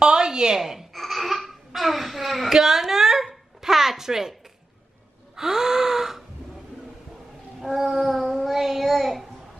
Oh yeah. Gunner Patrick.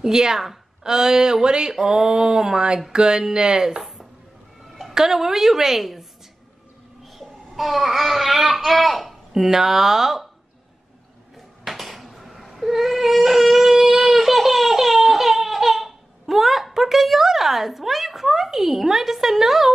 yeah. Uh, what are you? Oh my goodness. Gunner, where were you raised? No. What? ¿Por qué lloras? Why are you crying? You might have said no.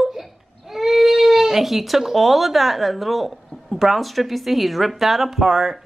And he took all of that, that little brown strip you see, he ripped that apart.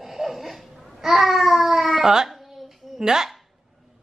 Uh, nut.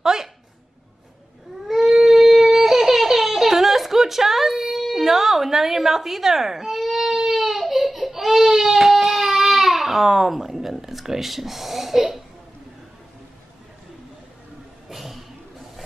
Oh yeah. ¿Tú no escuchas? No, not in your mouth either. Oh my goodness gracious.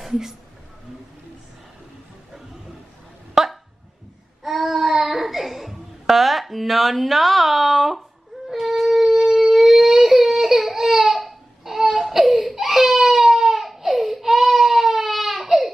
Please. What? Uh, no, no.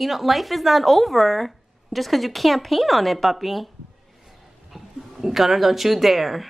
You know, life is not over just because you can't paint on it, puppy. Gunner, don't you dare.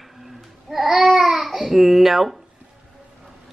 No.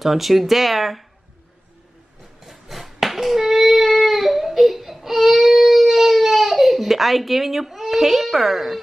Don't you dare. I giving you paper.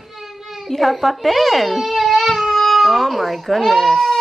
You have papel. Oh my goodness.